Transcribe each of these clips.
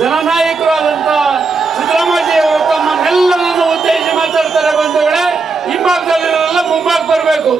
ಜನನಾಯಕರು ಆದಂತ ಸಿದ್ದರಾಮಯ್ಯವರು ತಮ್ಮನ್ನೆಲ್ಲರನ್ನು ಉದ್ದೇಶಿಸಿ ಮಾತಾಡ್ತಾರೆ ಬಂಧುಗಳೇ ಹಿಂಭಾಗದಲ್ಲಿರೋಲ್ಲ ಮುಂಭಾಗ ಬರಬೇಕು.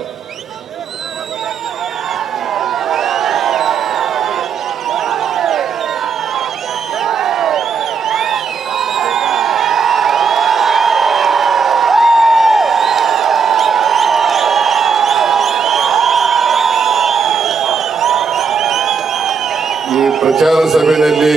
ಪ್ರಚಾರ ಸಭೆಯಲ್ಲಿ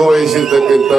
ಭಾಗವಹಿಸಿರ್ತಕ್ಕಂಥ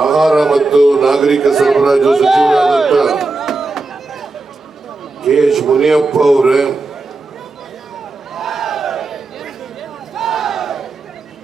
ಆಹಾರ ಮತ್ತು ನಾಗರಿಕ ಸರಬರಾಜು ಸಚಿವರಾದಂಥ ಕೆ ಎಸ್ ಮುನಿಯಪ್ಪ ಅವರೇ,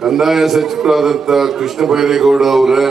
ಕಂದಾಯ ಸಚಿವರಾದಂಥ ಕೃಷ್ಣ ಬೈರೇಗೌಡ ಅವರೇ,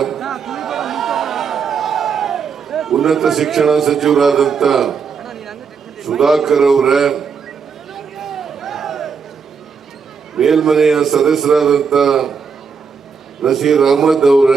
ಉನ್ನತ ಶಿಕ್ಷಣ ಸಚಿವರಾದಂಥ ಸುಧಾಕರ್ ಅವರೇ ಮೇಲ್ಮನೆಯ ಸದಸ್ಯರಾದಂಥ ನಸೀರ್ ಅಹಮದ್ ಅವರ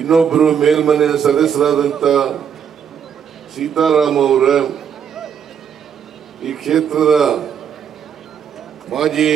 ಇನ್ನೊಬ್ಬರು ಮೇಲ್ಮನೆಯ ಸದಸ್ಯರಾದಂಥ ಸೀತಾರಾಮ್ ಅವರ, ಈ ಕ್ಷೇತ್ರದ ಮಾಜಿ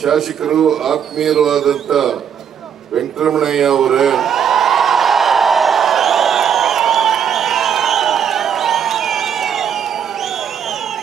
ಶಾಸಕರು, ಆತ್ಮೀಯರು ಆದಂಥ ವೆಂಕಟರಮಣಯ್ಯ ಅವರ.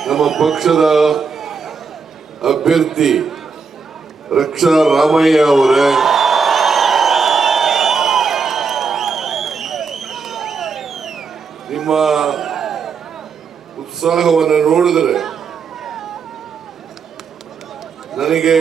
ನಮ್ಮ ಪಕ್ಷದ ಅಭ್ಯರ್ಥಿ ರಕ್ಷಾ ರಾಮಯ್ಯ ಅವರೇ. ನಿಮ್ಮ ಉತ್ಸಾಹವನ್ನು ನೋಡಿದರೆ ನನಗೆ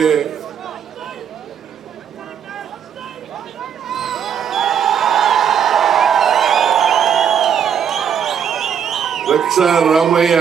ರಕ್ಷಾ ರಾಮಯ್ಯ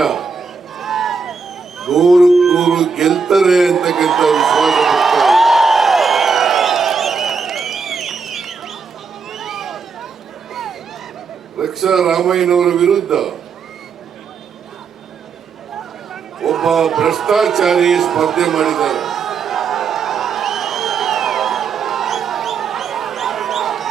ನೂರು ನೂರು ಗೆಲ್ತಾರೆ ಅಂತಕ್ಕಂಥ ವಿಶ್ವಾಸ. ರಕ್ಷಾ ರಾಮಯ್ಯನವರ ವಿರುದ್ಧ ಒಬ್ಬ ಭ್ರಷ್ಟಾಚಾರಿ ಸ್ಪರ್ಧೆ ಮಾಡಿದ್ದಾರೆ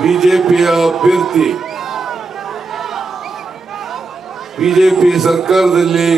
ಬಿಜೆಪಿಯ ಅಭ್ಯರ್ಥಿ ಬಿಜೆಪಿ ಸರ್ಕಾರದಲ್ಲಿ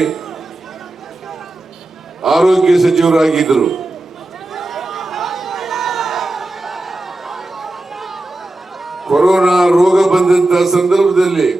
ಆರೋಗ್ಯ ಸಚಿವರಾಗಿದ್ದರು. ಕೊರೋನಾ ರೋಗ ಬಂದಂತ ಸಂದರ್ಭದಲ್ಲಿ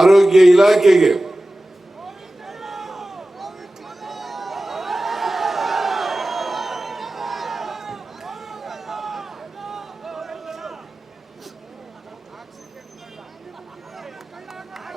ಆರೋಗ್ಯ ಇಲಾಖೆಗೆ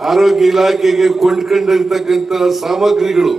ಆರೋಗ್ಯ ಇಲಾಖೆಗೆ ಕೊಂಡ್ಕೊಂಡಿರ್ತಕ್ಕಂಥ ಸಾಮಗ್ರಿಗಳು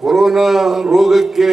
ಕೊರೋನಾ ರೋಗಕ್ಕೆ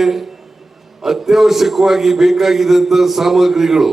ಅತ್ಯವಶ್ಯಕವಾಗಿ ಬೇಕಾಗಿದ್ದಂತ ಸಾಮಗ್ರಿಗಳು.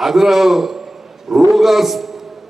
ಅದರ ರೋಗ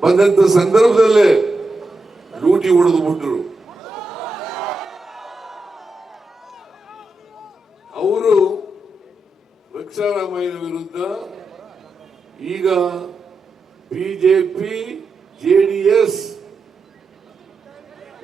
ಬಂದಂತ ಸಂದರ್ಭದಲ್ಲೇ ಲೂಟಿ ಹೊಡೆದು ಬಿಟ್ರು ಅವರು ರಕ್ಷಾರಾಮಯ್ಯನ ವಿರುದ್ಧ ಈಗ ಬಿಜೆಪಿ ಜೆಡಿಎಸ್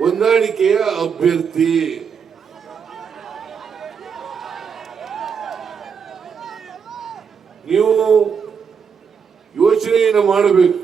ಹೊಂದಾಣಿಕೆಯ ಅಭ್ಯರ್ಥಿ ನೀವು ಯೋಚನೆಯನ್ನು ಮಾಡಬೇಕು.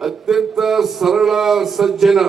ಅತ್ಯಂತ ಸರಳ, ಸಜ್ಜನ,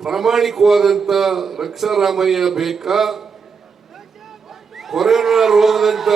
ಪ್ರಾಮಾಣಿಕವಾದಂತ ರಕ್ಷಾರಾಮಯ್ಯ ಬೇಕಾ? ಕೊರೋನಾ ರೋಗದಂತ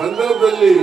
ಸಂದರ್ಭದಲ್ಲಿ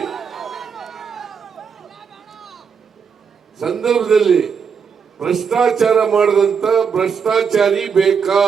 ಸಂದರ್ಭದಲ್ಲಿ ಭ್ರಷ್ಟಾಚಾರ ಮಾಡದಂತ ಭ್ರಷ್ಟಾಚಾರಿ ಬೇಕಾ?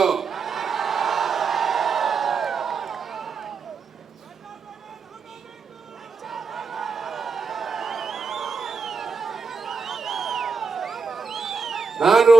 ನಾನು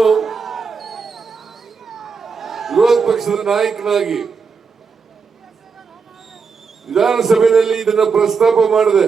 ವಿರೋಧ ಪಕ್ಷದ ನಾಯಕನಾಗಿ ವಿಧಾನಸಭೆಯಲ್ಲಿ ಇದನ್ನ ಪ್ರಸ್ತಾಪ ಮಾಡಿದೆ.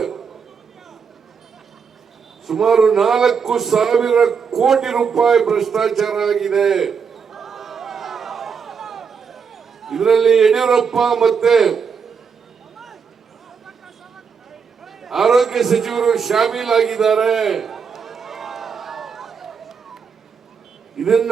ಸುಮಾರು ನಾಲ್ಕು ಸಾವಿರ ಕೋಟಿ ರೂಪಾಯಿ ಭ್ರಷ್ಟಾಚಾರ ಆಗಿದೆ. ಇದರಲ್ಲಿ ಯಡಿಯೂರಪ್ಪ ಮತ್ತೆ ಆರೋಗ್ಯ ಸಚಿವರು ಶಾಮೀಲಾಗಿದ್ದಾರೆ. ಇದನ್ನ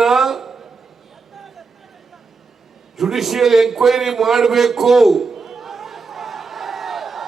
ಜುಡಿಷಿಯಲ್ ಎಂಕ್ವೈರಿ ಮಾಡಬೇಕು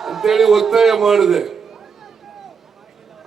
ಅಂತೇಳಿ ಒತ್ತಾಯ ಮಾಡಿದೆ.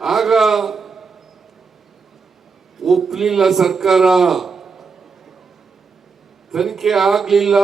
ಆಗ ಒಪ್ಲಿಲ್ಲ ಸರ್ಕಾರ. ತನಿಖೆ ಆಗ್ಲಿಲ್ಲ.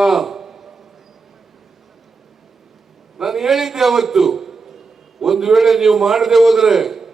ನಾನು ಹೇಳಿದ್ದೆ ಅವತ್ತು, ಒಂದು ವೇಳೆ ನೀವು ಮಾಡದೆ ಹೋದ್ರೆ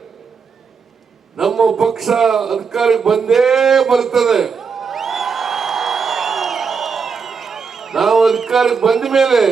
ನಮ್ಮ ಪಕ್ಷ ಅಧಿಕಾರಕ್ಕೆ ಬಂದೇ ಬರ್ತದೆ ನಾವು ಅಧಿಕಾರಕ್ಕೆ ಬಂದ ಮೇಲೆ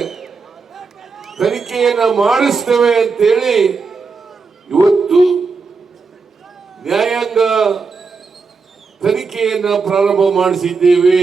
ತನಿಖೆಯನ್ನ ಮಾಡಿಸ್ತೇವೆ ಅಂತೇಳಿ ಇವತ್ತು ನ್ಯಾಯಾಂಗ ತನಿಖೆಯನ್ನ ಪ್ರಾರಂಭ ಮಾಡಿಸಿದ್ದೇವೆ.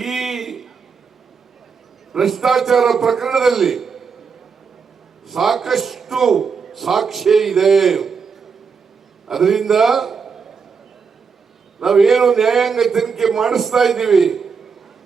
ಈ ಭ್ರಷ್ಟಾಚಾರ ಪ್ರಕರಣದಲ್ಲಿ ಸಾಕಷ್ಟು ಸಾಕ್ಷ್ಯ ಇದೆ. ಅದರಿಂದ ನಾವೇನು ನ್ಯಾಯಾಂಗ ತನಿಖೆ ಮಾಡಿಸ್ತಾ ಇದ್ದೀವಿ.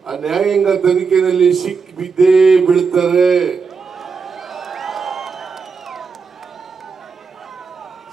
ಆ ನ್ಯಾಯಾಂಗ ತನಿಖೆಯಲ್ಲಿ ಸಿಕ್ ಬಿದ್ದೇ ಬೀಳ್ತಾರೆ.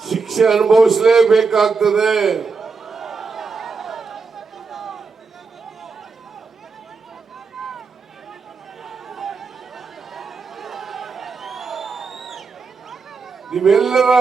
ಶಿಕ್ಷೆ ಅನುಭವಿಸಲೇಬೇಕಾಗ್ತದೆ. ನಿಮ್ಮೆಲ್ಲರ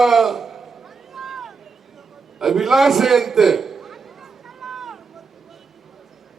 ಅಭಿಲಾಷೆಯಂತೆ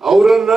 ಅವರನ್ನ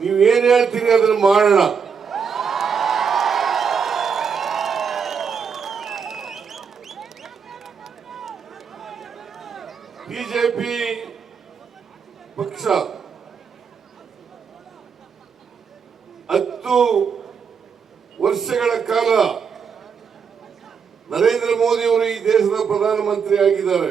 ನೀವೇನ್ ಹೇಳ್ತೀರಿ ಅದನ್ನ ಮಾಡೋಣ. ಬಿಜೆಪಿ ಪಕ್ಷ.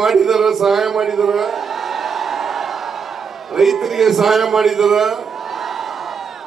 ಮಾಡಿದಾರ, ಸಹಾಯ ಮಾಡಿದಾರ. ರೈತರಿಗೆ ಸಹಾಯ ಮಾಡಿದಾರ.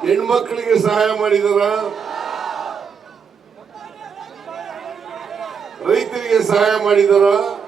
ಹೆಣ್ಮಕ್ಳಿಗೆ ಸಹಾಯ ಮಾಡಿದಾರ. ರೈತರಿಗೆ ಸಹಾಯ ಮಾಡಿದಾರ.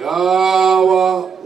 ಯಾವ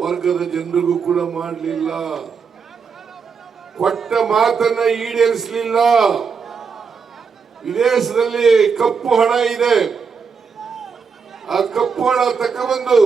ವರ್ಗದ ಜನರಿಗೂ ಕೂಡ ಮಾಡಲಿಲ್ಲ. ಕೊಟ್ಟ ಮಾತನ್ನ ಈಡೇರಿಸಲಿಲ್ಲ. ವಿದೇಶದಲ್ಲಿ ಕಪ್ಪು ಹಣ ಇದೆ. ಆ ಕಪ್ಪು ಹಣ ತಕ್ಕಬಂದು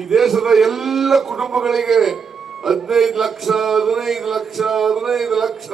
ಈ ದೇಶದ ಎಲ್ಲ ಕುಟುಂಬಗಳಿಗೆ ಹದಿನೈದು ಲಕ್ಷ ಹದಿನೈದು ಲಕ್ಷ ಹದಿನೈದು ಲಕ್ಷ.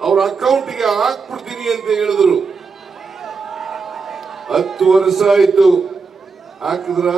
ಅವ್ರ ಅಕೌಂಟಿಗೆ ಹಾಕ್ಬಿಡ್ತೀನಿ ಅಂತ ಹೇಳಿದ್ರು. ಹತ್ತು ವರ್ಷ ಆಯ್ತು. ಹಾಕಿದ್ರ?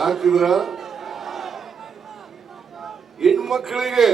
ಹಾಕಿದ್ರ? ಹೆಣ್ಮಕ್ಳಿಗೆ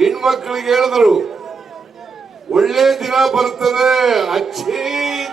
ಹೆಣ್ಮಕ್ಳಿಗೆ ಹೇಳಿದ್ರು, ಒಳ್ಳೆ ದಿನ ಬರ್ತದೆ ಅಚ್ಚೇ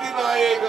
ದಿನ ಈಗ.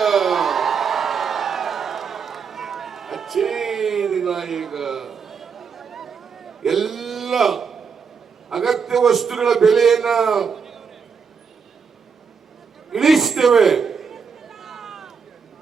ಅಚ್ಚೇ ದಿನ ಈಗ. ಎಲ್ಲ ಅಗತ್ಯ ವಸ್ತುಗಳ ಬೆಲೆಯನ್ನ ಇಳಿಸ್ತೇವೆ.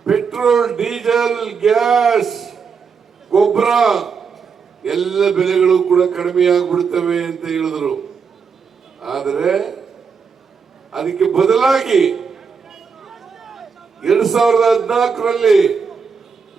ಪೆಟ್ರೋಲ್, ಡೀಸೆಲ್, ಗ್ಯಾಸ್, ಗೊಬ್ಬರ, ಎಲ್ಲ ಬೆಲೆಗಳು ಕೂಡ ಕಡಿಮೆ ಆಗ್ಬಿಡ್ತವೆ ಅಂತ ಹೇಳಿದ್ರು. ಆದರೆ ಅದಕ್ಕೆ ಬದಲಾಗಿ ಎರಡ್ ಸಾವಿರದ ಹದಿನಾಲ್ಕರಲ್ಲಿ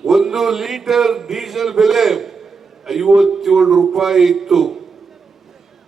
ಒಂದು ಲೀಟರ್ ಡೀಸೆಲ್ ಬೆಲೆ ಐವತ್ತೇಳು ರೂಪಾಯಿ ಇತ್ತು.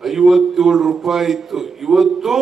ಐವತ್ತೇಳು ರೂಪಾಯಿ ಇತ್ತು. ಇವತ್ತು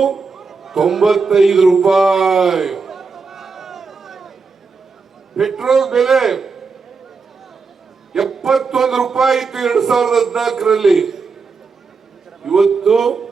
ತೊಂಬತ್ತೈದು ರೂಪಾಯಿ. ಪೆಟ್ರೋಲ್ ಬೆಲೆ ಎಪ್ಪತ್ತೊಂದು ರೂಪಾಯಿ ಇತ್ತು ಎರಡ್ ಸಾವಿರದ ಹದಿನಾಲ್ಕರಲ್ಲಿ. ಇವತ್ತು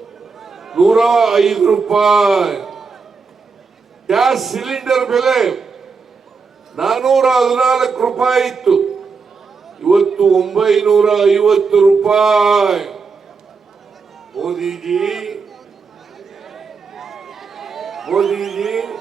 ನೂರ ಐದು ರೂಪಾಯಿ. ಗ್ಯಾಸ್ ಸಿಲಿಂಡರ್ ಬೆಲೆ ನಾನೂರ ಹದಿನಾಲ್ಕು ರೂಪಾಯಿ ಇತ್ತು. ಇವತ್ತು ಒಂಬೈನೂರ ಐವತ್ತು ರೂಪಾಯಿ. ಮೋದಿಜಿ. ಮೋದಿಜಿ.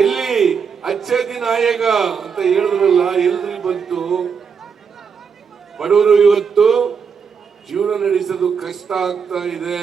ಎಲ್ಲಿ? ಅಚ್ಚೇ ದಿನ ಆಯೇಗ ಅಂತ ಹೇಳಿದ್ರಲ್ಲ, ಎಲ್ರಿ ಬಂತು? ಬಡವರು ಇವತ್ತು ನಡೆಸೋದು ಕಷ್ಟ ಆಗ್ತಾ ಇದೆ.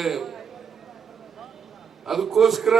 ಅದಕ್ಕೋಸ್ಕರ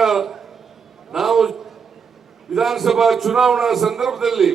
ನಾವು ವಿಧಾನಸಭಾ ಚುನಾವಣಾ ಸಂದರ್ಭದಲ್ಲಿ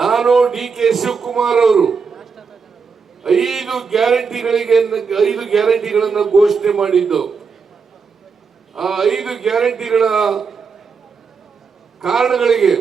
ನಾನು ಡಿ ಕೆ ಶಿವಕುಮಾರ್ ಅವರು ಐದು ಗ್ಯಾರಂಟಿಗಳಿಗೆ, ಐದು ಗ್ಯಾರಂಟಿಗಳನ್ನು ಘೋಷಣೆ ಮಾಡಿದ್ದು. ಆ ಐದು ಗ್ಯಾರಂಟಿಗಳ ಕಾರಣಗಳಿಗೆ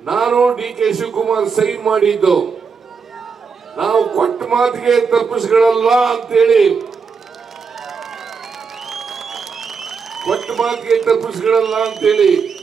ನಾನು ಡಿ ಕೆ ಶಿವಕುಮಾರ್ ಸಹಿ ಮಾಡಿದ್ದು. ನಾವು ಕೊಟ್ಟ ಮಾತಿಗೆ ತಪ್ಪಿಸ್ಗಳಲ್ಲ ಅಂತೇಳಿ. ಕೊಟ್ಟ ಮಾತಿಗೆ ತಪ್ಪಿಸ್ಗಳಲ್ಲ ಅಂತೇಳಿ.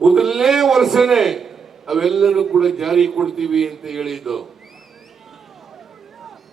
ಮೊದಲನೇ ವರ್ಷನೇ ಅವೆಲ್ಲರೂ ಕೂಡ ಜಾರಿ ಕೊಡ್ತೀವಿ ಅಂತ ಹೇಳಿದ್ದು.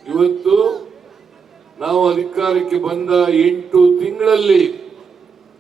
ಇವತ್ತು ನಾವು ಅಧಿಕಾರಕ್ಕೆ ಬಂದ ಎಂಟು ತಿಂಗಳಲ್ಲಿ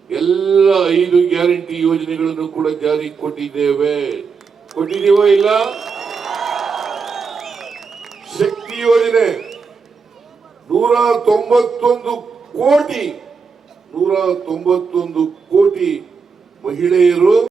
ಎಲ್ಲ ಐದು ಗ್ಯಾರಂಟಿ ಯೋಜನೆಗಳನ್ನು ಕೂಡ ಜಾರಿ ಕೊಟ್ಟಿದ್ದೇವೆ. ಕೊಟ್ಟಿದ್ದೀವೋ ಇಲ್ಲ? ಶಕ್ತಿ ಯೋಜನೆ. ನೂರ ತೊಂಬತ್ತೊಂದು ಕೋಟಿ ನೂರ ತೊಂಬತ್ತೊಂದು ಕೋಟಿ ಮಹಿಳೆಯರು